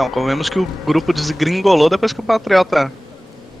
Não, convemos que o grupo desgringolou depois que o Patriota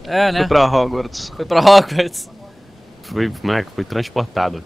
É, né? foi pra Hogwarts. Foi pra Hogwarts. Fui, moleque, fui transportado.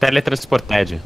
Teletransported.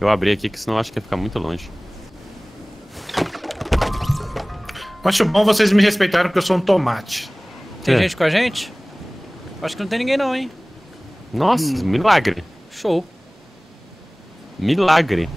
Eu abri aqui, que senão eu acho que ia ficar muito longe. Acho bom vocês me respeitarem porque eu sou um tomate. Tem É. gente com a gente? Acho que não tem ninguém não, hein? Nossa, milagre. Show. Milagre.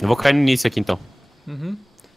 Eu vou cair no início aqui então.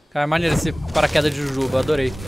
Cara, maneiro esse paraquedas de Jujuba, adorei.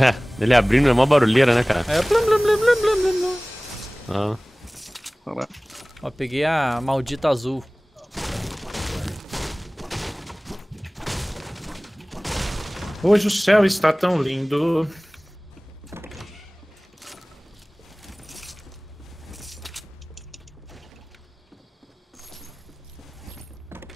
É, ele abrindo é mó barulheira, né, cara? Eu blum, blum, blum, blum, blum, blum. Ah, Ó, peguei a maldita azul. Hoje o céu está tão lindo.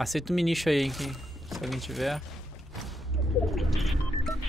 Aceita o minicho aí, hein, se alguém tiver.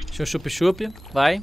Deixa eu chup-chup, vai.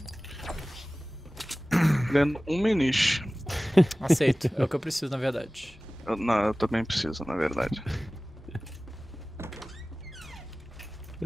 Querendo um minish. Aceito, é o que eu preciso, na verdade. Eu- não, eu também preciso, na verdade.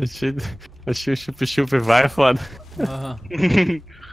achei, achei o chup-chup vai, é foda. Aham.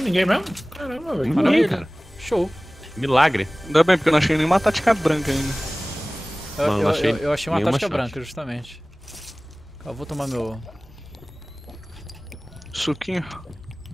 Caiu ninguém mesmo? Caramba, velho. Ninguém, Maravilha. cara. Show. Milagre. Ainda bem, porque eu não achei nenhuma tática branca ainda. Eu, Mano, eu- não achei eu- eu achei uma tática shot. branca, justamente. Eu vou tomar meu... Suquinho.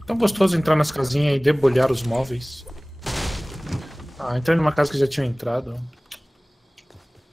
Tão gostoso entrar nas casinhas e debulhar os móveis. Ah, entrei numa casa que já tinha entrado.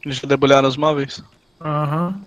Deixa eu debulhar os móveis. Aham.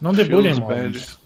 Não debulhem móveis.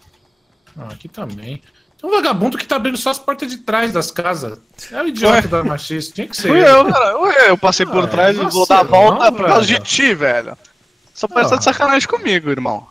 Ah, aqui também. Tem um vagabundo que tá abrindo só as portas de trás das casas. É o idiota Ué? da machista. Tinha que ser. Fui eu, cara. Ué, eu passei por Ah, trás e vou dar a volta não, por causa de velho. ti, velho. Só parece Ah. de sacanagem comigo, irmão.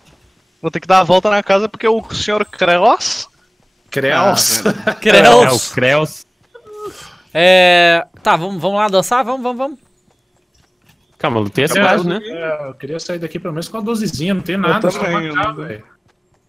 Vou ter que dar a volta na casa porque o senhor Kreos. Creus. Ah, velho. É, o. Creus. É... Tá, vamos, vamos lá dançar? Vamos, vamos, vamos. Calma, lutei essa né? é, eu queria sair daqui pelo menos com a dozezinha, não tem nada, só casa, eu- velho.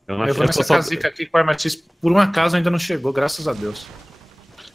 Eu não Eu vou nessa só... casica aqui com a Armatiz, por um acaso ainda não chegou, graças a Deus.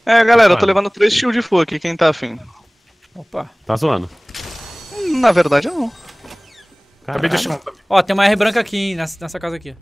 É, galera, eu tô levando três shield de fogo aqui, quem tá afim? Opa. Tá zoando. Na verdade, não. Acabei de achar um também. Ó, tem uma R branca aqui, hein, nessa, nessa casa aqui.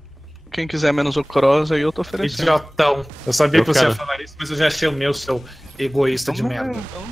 Quem quiser menos o Cross aí, eu tô oferecendo. Idiotão. Eu sabia Eu que você quero. ia falar isso, mas eu já achei o meu, seu egoísta de Então, merda. então,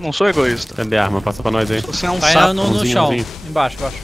Não sou egoísta. Cadê a arma? Passa pra nós aí. Você é um Tá sapo. no, no chão. Embaixo, embaixo.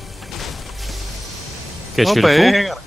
Que é Opa, aí, cara.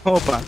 Opa.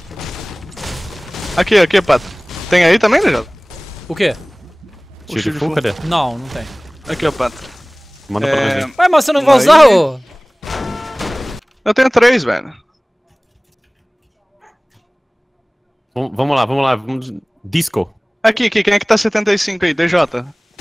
Aqui, aqui, Pato. Tem aí também, né, O quê? O Tiro full, full. cadê? Não, não tem. Aqui, ó, Pato. Manda pra nós É... aí. Ué, mas você não vai usar, ô? Eu tenho três, velho. Vamos vamos lá, vamos lá. Vamos... Disco. Aqui, aqui, quem é que tá 75 aí? DJ.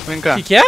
Vem cá. O que, que é?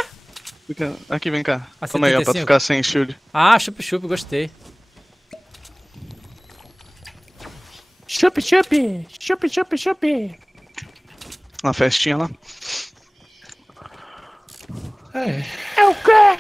Aqui, vem cá. A Toma aí, ó, pra tu 75? ficar sem shield. Ah, chup-chup, gostei. Chup, chup. Chup, chup, chup. Na festinha lá. É. É o quê?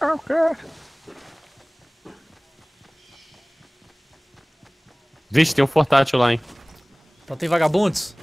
Ah, ok. Vixe, tem um fortátil lá, hein? Então tem vagabundos?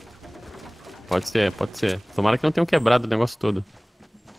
Pode ser, pode ser. Tomara que não tenham quebrado o negócio todo.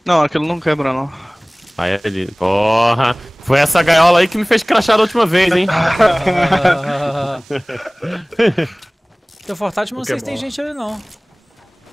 Não, aquilo não quebra, não. Aí ele. Porra! Foi essa gaiola aí que me fez crachar da última vez, hein? Teu Fortnite, mas não sei se tem gente ali, não.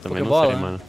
Também não sei, né? mano.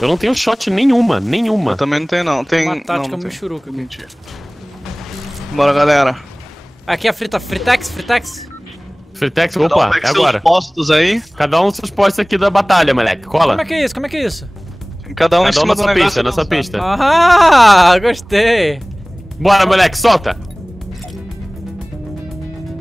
Eu não tenho shot nenhuma, nenhuma. Eu também não tem, não. Tem. Uma não, tática não tem. michuruca aqui. Mentira. Bora, galera. Aqui a frita, Fritex, Fritex. Fritex, Cada um opa, pega é seus agora. postos aí. Cada um seus postos aqui da batalha, moleque. Cola. Como é que é isso? Como é que é isso? Cada um Cada um nessa negócio. pista, nessa avançado. pista. Ah, gostei. Bora, moleque, solta!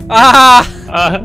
Ah, Ah,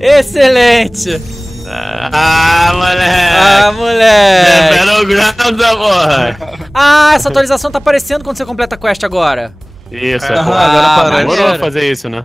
excelente. ah moleque! Ah, moleque. Battlegrounds, porra! Ah, essa atualização tá aparecendo quando você completa a quest agora. Isso, É, é, porra. agora Ah, parece. Demorou maneiro. fazer isso, né?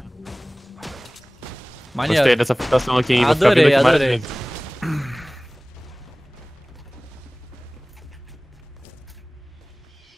Maneiro. Gostei dessa fixação aqui, hein? Adorei, adorei.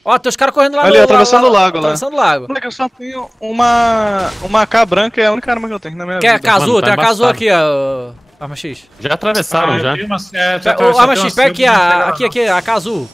Ó, tem os caras correndo lá Ali, no... atravessando o lago lá. Atravessando o lago. Moleque, eu só tenho uma. Uma AK branca, é a única arma que eu tenho na minha Quer vida. Kazu? Mano, tá tem a Kazu aqui, ó. Arma X. Já atravessaram, Ah, já. uma- é, já Ô, Arma X, pega aqui, a, aqui, aqui, a Kazu.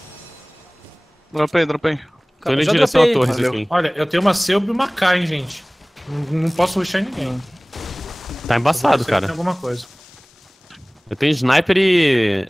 Dropei, dropei. Tô indo em direção à torre. Olha, eu tenho uma Selby e uma K, hein, gente. Não, não posso rushar ninguém. Tá embaçado, Tem cara. alguma coisa. Eu tenho sniper e...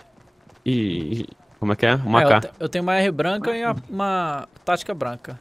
E... Como é que é? Uma É, eu, K. eu tenho uma R branca e uma, uma tática branca.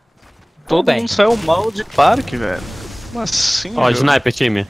Todo bem. mundo saiu mal de parque, velho. Como assim? Ó, jogo? sniper, time.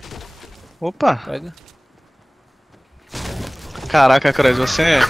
Opa! Pega. Caraca, Cross, você é-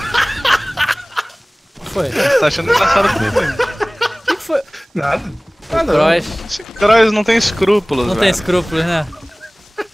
O que foi? tá achando engraçado comigo. O que foi? Nada. O Cross Esse Cross não tem escrúpulos, não tem velho. escrúpulos, né?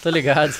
Tô ligado.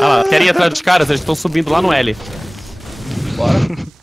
Ah lá, querem ir atrás dos caras, eles estão subindo lá no L.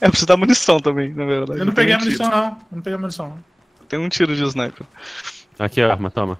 É, precisa dar munição também, na verdade. Eu não Tem peguei a munição, não. Eu não peguei a munição, não. Tem um tiro de sniper. Aqui, ó, arma, toma.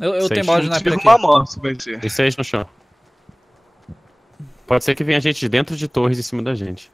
Eu, eu tenho bala de sniper aqui. uma morte. Tem seis no chão. Pode ser que venha gente de dentro de torres em cima da gente.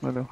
Valeu.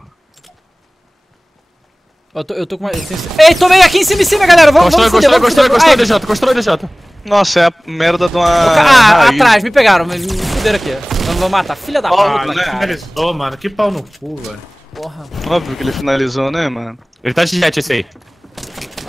Eu tô, eu tô com uma... eu tenho- Ei, tomei aqui em cima, em cima, galera. Vamos, Constrói, vamos fuder, constrói, vamos constrói, fuder. constrói, DJ, constrói, DJ. Nossa, é a merda de uma. Ah, raiz. atrás, me pegaram, me, me fuderam aqui. Vamos, matar. Filha da Ó, puta, né? cara. Finalizou, mano. Que pau no cu, velho. Porra. Óbvio que ele finalizou, né, mano? Ele tá de jet esse aí.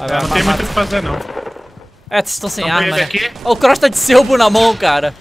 É, vai, não tem muito o que fazer, não. É, vocês estão sem Então, arma, ele né? Ó, o Cross tá de selbo na mão, cara.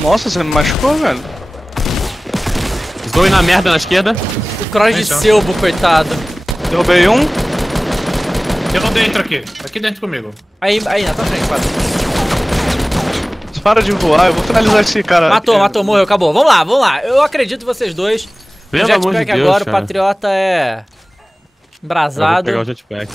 Nossa, você me machucou, velho? Zoe na merda na esquerda. O Cross de selbo, coitado. Derrubei um. Eu não dentro aqui. Aqui dentro comigo. Aí, aí, na tua frente, quase. Para de voar, eu vou finalizar esse cara. Matou, aqui. matou, morreu, acabou. Vamos lá, vamos lá. Eu acredito em vocês dois. Pelo o amor de jetpack Deus, agora, cara. o Patriota é... Eu vou Embrasado. pegar o jetpack.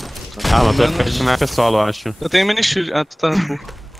Ah, mas tô de sniper solo, eu acho. Eu tenho mini shield. Ah, tu tá.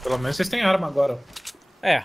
Pelo menos vocês têm arma agora. É.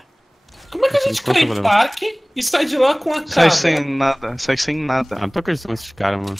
Como é que a gente cai em parque e sai de lá com a Sai cara? sem nada, sai sem nada. Ah, não tô acreditando nesses caras, mano.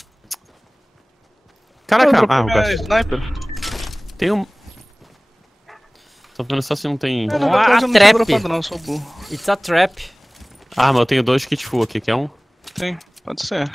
Caraca, ah, o gasto. sniper. Tem um. Tô vendo só se não tem. É, na eu não trap. não, eu sou burro. It's a trap. Ah, mas eu tenho dois kit full aqui, quer um? Tem, pode ser.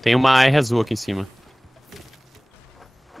Tem uma AR azul aqui em cima.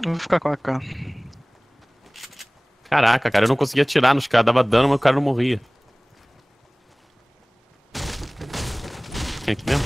Eu vou ficar com a AK. Caraca, cara, eu não conseguia atirar nos caras, dava dano, mas o cara não morria. Tem aqui mesmo?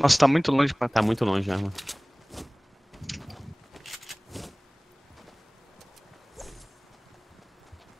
Nossa, tá muito longe, Pato. Tá muito longe a arma.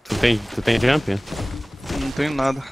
Tu tem, tu tem jump? Não tenho nada.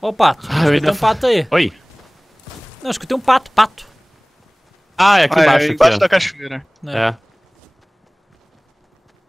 Ô, Pato. Ah, ainda- um pato aí. Oi! Não, escutei um pato, pato. Ah, é aqui Ah, embaixo. é, embaixo aqui, da cachoeira. ó. É.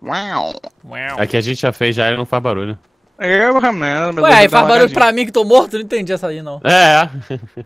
Uau. Uau. É a gente já fez já, ele não faz barulho. É, uma merda, mas Ué, eu aí faz barulho pra mim que tô morto? Não entendi essa aí, não. É,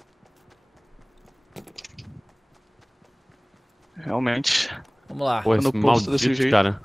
Realmente. Vamos lá. Pô, esse Quando eu posto desse maldito, jeito. cara.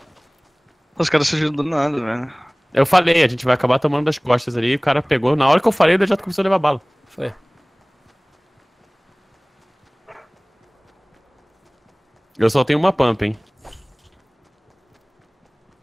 Os caras surgiram do nada, velho. Eu falei, a gente vai acabar tomando das costas ali, o cara pegou. Na hora que eu falei, ele já começou a levar bala. Foi. Eu só tenho uma pump, hein.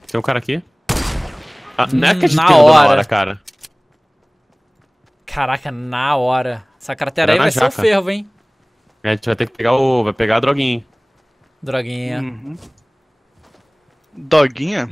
Tem um cara aqui. Ah, não é Hum, que a gente na tem na hora. hora, cara. Caraca, na hora. Essa cratera aí Era vai ser um jaca. fervo, hein? A gente vai ter que pegar o. Vai pegar a droguinha. Droguinha. Uhum. Doguinha?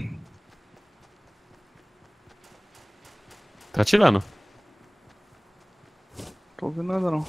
Tá atirando. Tô ouvindo nada, não.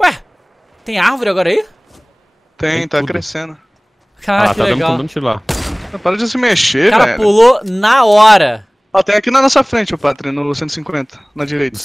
Ué, tem árvore agora aí? Tem, Tem tá tudo. crescendo. Caraca, ah, que tá dando, legal. dando tiro lá. Para de se O mexer, cara velho. pulou na hora. Ó, tem aqui na nossa frente, o Patri, no 150, na direita.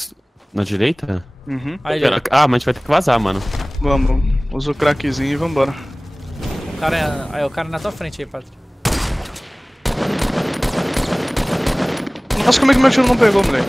Na direita? Uhum. Aí, Pera- Ah, mas a gente vai ter que vazar, mano. Vamos. Usa o crackzinho e vambora. o cara é, aí, o cara é na tua frente aí, Patrick. Nossa, como é que meu tiro não pegou, moleque?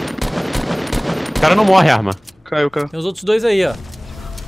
O cara não morre, arma. Caiu, caiu. Tem os outros dois aí, ó.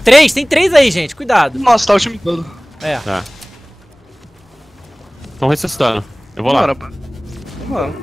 Três, tem três aí, gente. Cuidado. Nossa, tá o time todo. É. Tá. Estão ressuscitando. Eu vou lá. Vambora, Patri. Vambora.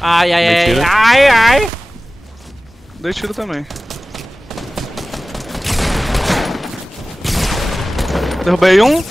Ai, ai, ai, ai, ai. Dei tiro também. Derrubei um.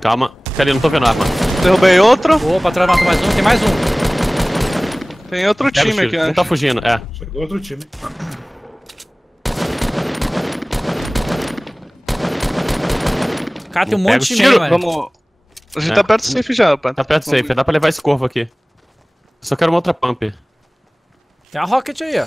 Calma. Cadê? Não tô vendo a arma. Derrubei outro. Boa, patrão matou mais um, tem mais um. Tem outro Pega o time aqui, Um né? tá fugindo, é. Chegou outro time. Cara, tem um monte de tiro, mano. Vamos. A gente É. tá perto do safe já, pá. Tá perto do safe. Dá pra levar esse corvo aqui. Só quero uma outra pump. Tem a rocket aí, ó.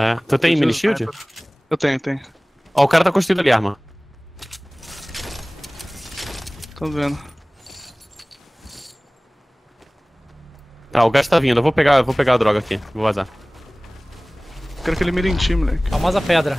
É. Tu tem mini shield? Eu tenho, tenho. Ó, o cara tá construindo ali arma. Tô vendo. Ah, o gás tá vindo. Eu vou pegar, vou pegar a droga aqui. Vou vazar. Quero que ele mire em ti, moleque. Famosa pedra.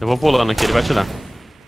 Eu vou pulando aqui, ele vai te dar.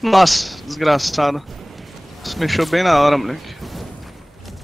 Nossa, desgraçado. Se mexeu bem na hora, moleque.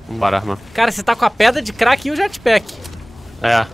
Vambora, arma. Cara, você tá com a pedra de crack e o jetpack. É.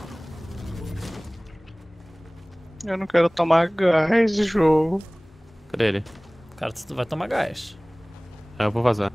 Eu não quero tomar gás de jogo. Cadê ele? Cara, tu vai tomar gás. É, eu vou vazar.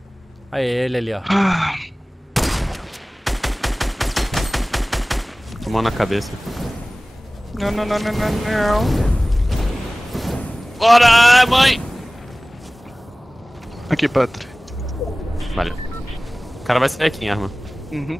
Aí, ele ali, ó. Tomou na cabeça. Não, não, não, não, não, não. Bora, mãe! Aqui, Patri. Valeu. O cara vai sair aqui em arma. Uhum.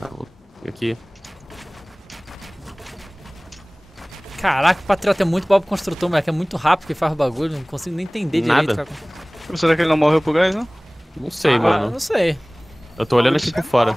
Tá, vou- Aqui. Caraca, o Patriota é muito Bob Construtor, moleque. É muito rápido que faz o bagulho. Não consigo nem entender Nada. direito. cara. Será que ele não morreu pro gás, não? Não sei, Ah, mano. não sei. Eu tô olhando aqui por fora.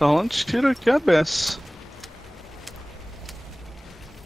Tá rolando tiro aqui a beça.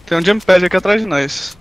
Tem um jump pad aqui atrás de nós.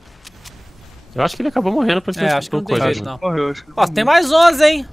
Eu acho que ele acabou morrendo por É, acho que não tem coisa. jeito, não. Morreu, acho. Ó, tem mais 11, hein?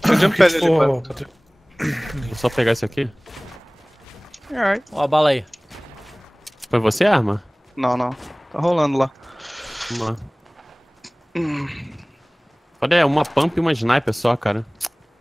Tem um jump pad ali, Pô, Patri. Vou só pegar esse aqui. Ai. Ó, a bala aí. Foi você a arma? Não, não. Tá rolando lá. Vamos lá. Olha, é uma pump e uma sniper só, cara.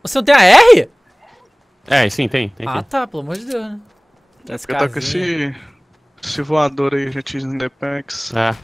Você não tem a R? É, sim, tem. tem Ah, aqui. tá, pelo amor de Deus, né? Esse Porque tá com esse. Esse voador aí, tinha no Apex. É.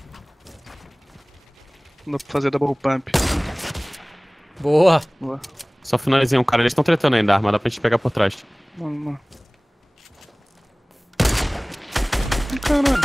Não dá pra fazer double pump. Boa. Boa. Só finalizei um cara. Eles estão tretando ainda a arma, dá pra gente pegar por trás. Mano, mano. Caralho.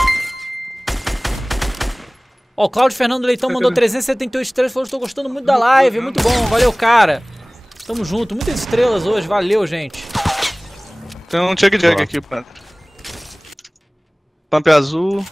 Ó, o Claudio Fernando Leitão mandou 378 estrelas, falou: estou gostando muito da live, muito bom, valeu, cara. Tamo junto, muitas estrelas hoje, valeu, gente. Tem um Chug Jug aqui, Patri. Pump azul.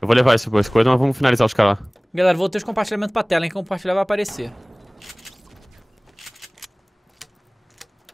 Eu vou levar esse boas coisas, mas vamos finalizar os caras lá. Galera, voltei os compartilhamentos pra tela, hein? Quem compartilhar vai aparecer.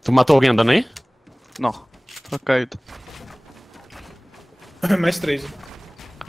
Tu matou alguém andando aí? Não. Tá caído. Mais três.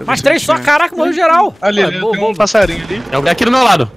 Mais três só, caraca, morreu geral. Ali, Ó, ali boa, tem boa. um passarinho ali. É alguém aqui do meu lado.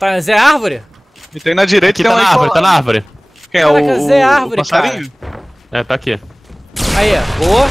Tá, Zé Árvore? E tem na direita Aqui tem tá um na árvore, tá colado. na árvore. Quem é Caraca, o, Zé o Árvore, passarinho? É, tá aqui. Aí, ó. Boa.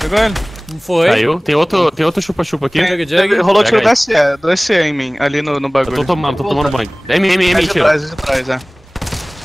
Pegou ele? Não foi. Caiu. Tem outro, tem outro chupa-chupa aqui. Jug, jug. Teve- Rolou tiro Pega do SE, do SE em mim, ali no, no Eu bagulho. tô tomando, tô tomando banho. M, M, M, trás, aí de trás, é.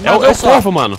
É o, é o corvo, mano.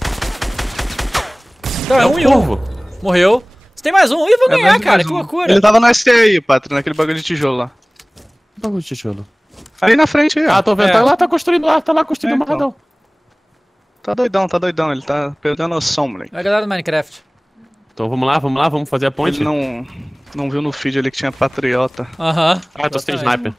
Então, é, É um o e um. Morreu. Você tem mais um. Ih, vou É ganhar, mais- cara. mais Que um. loucura. Ele tava no SE aí, Patri, naquele bagulho de tijolo lá. Bagulho de tijolo. Ali na frente aí, ó. Ah, tô vendo. É. Tá lá, tá construindo lá, tá lá construindo É, um então. amarradão. Tá doidão, tá doidão. Ele tá perdendo a noção, moleque. É a galera do Minecraft. Então vamos lá, vamos lá, vamos fazer a ponte. Ele não, não viu no feed ali que tinha patriota. Aham. Ah, tô sem sniper.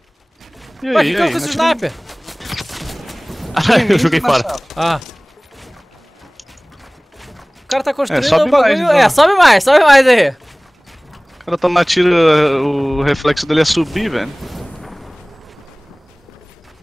E Ué, aí, que e que eu aí? o em- sniper? eu joguei fora. Ah. O cara tá construindo É, sobe o bagulho. mais, então. É, sobe mais, sobe mais aí. O cara toma tiro, o reflexo dele é subir, velho.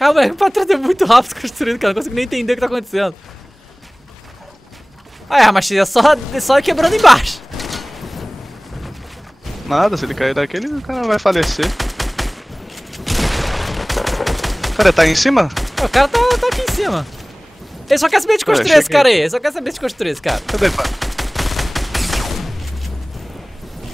Calma aí, o patrão é muito rápido construindo, cara. Não consigo nem entender o que tá acontecendo. Ah, é, mas é só, é só quebrando embaixo. Nada, se ele cair daquele, o cara vai falecer. Cara, tá aí em cima? O cara tá, tá aqui em cima. Ele só quer saber de construir esse cara aí. Ele só quer saber de construir esse cara. Cadê, pá?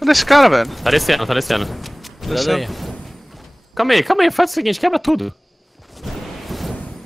Cadê esse cara, velho? Tá descendo, tá descendo. Cuidado aí. Calma aí, calma aí, faz o seguinte, quebra tudo.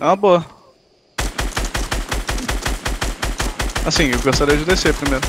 É uma boa. Assim, eu gostaria de descer primeiro.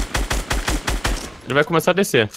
Ele vai começar a descer.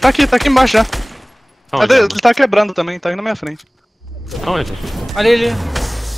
Tá aqui, tá aqui embaixo já. Aonde? Ele tá quebrando também, tá aí na minha frente. Onde? Ali, ali.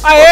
Aê!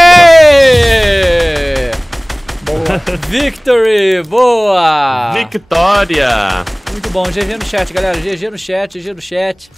Boa. Victory! Boa! Vitória! Muito bom. GG no chat, galera. GG no chat, GG no chat.